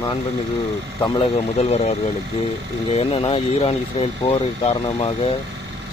மாண்புமிகு தமிழக முதல்வர் அவர்களுக்கு இங்கே என்னன்னா ஈரான் இஸ்ரேல் போர் காரணமாக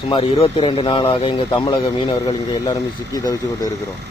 சுமார் இருபத்தி ரெண்டு நாளாக இங்கே தமிழக மீனவர்கள் இங்கே எல்லாருமே சிக்கி தவிச்சு கொண்டு இருக்கிறோம்.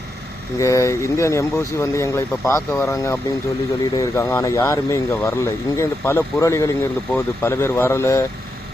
இங்கே இந்தியன் எம்போசி வந்து எங்களை இப்போ பார்க்க வராங்க அப்படின்னு சொல்லி சொல்லிகிட்டே இருக்காங்க. ஆனால் யாருமே இங்கே வரல. இங்கேருந்து பல புரளிகள் இங்கேருந்து போகுது. பல பேர் வரல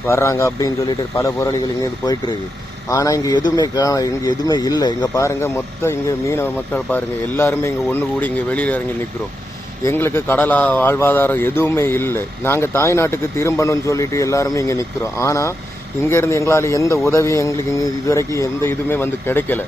வர்றாங்க அப்படின்னு சொல்லிட்டு பல புரளிகள் இங்கேருந்து போயிட்டு இருக்கு ஆனால் இங்கே எதுவுமே கா- எதுவுமே இல்லை. இங்கே பாருங்கள் மொத்தம் இங்கே மீனவ மக்கள் பாருங்கள் எல்லாருமே இங்கே ஒன்று கூடி இங்கே வெளியில் இறங்கி நிற்கிறோம் எங்களுக்கு கடல் ஆ- வாழ்வாதாரம் எதுவுமே இல்லை. நாங்கள் தாய்நாட்டுக்கு திரும்பணும்னு சொல்லிட்டு எல்லாருமே இங்கே நிற்கிறோம் ஆனால் இங்கேருந்து எங்களால் எந்த உதவியும் எங்களுக்கு இங்கே இதுவரைக்கும் எந்த இதுவுமே வந்து கிடைக்கல.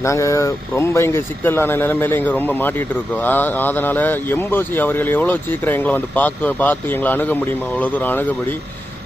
நாங்கள் ரொம்ப இங்கே சிக்கலான நிலைமையில இங்கே ரொம்ப மாட்டிகிட்டு இருக்கோம். அதனால் எம்போசி அவர்கள் எவ்வளோ சீக்கிரம் எங்களை வந்து பார்க்க பார்த்து எங்களை அணுக முடியுமோ அவ்வளோ தூரம் அணுகபடி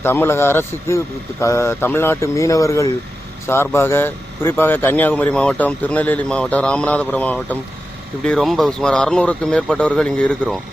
தமிழக அரசுக்கு க- தமிழ்நாட்டு மீனவர்கள் சார்பாக குறிப்பாக கன்னியாகுமரி மாவட்டம் திருநெல்வேலி மாவட்டம் ராமநாதபுரம் மாவட்டம் இப்படி ரொம்ப சுமார் அறநூறுக்கு மேற்பட்டவர்கள் இங்கே இருக்கிறோம்.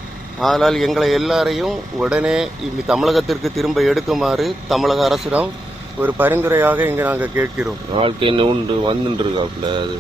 அதனால் எங்களை எல்லாரையும் உடனே இப்படி தமிழகத்திற்கு திரும்ப எடுக்குமாறு தமிழக அரசிடம் ஒரு பரிந்துரையாக இங்கே நாங்கள் கேட்கிறோம். வாழ்க்கை உண்டு வந்துட்டு இருக்காப்புல அது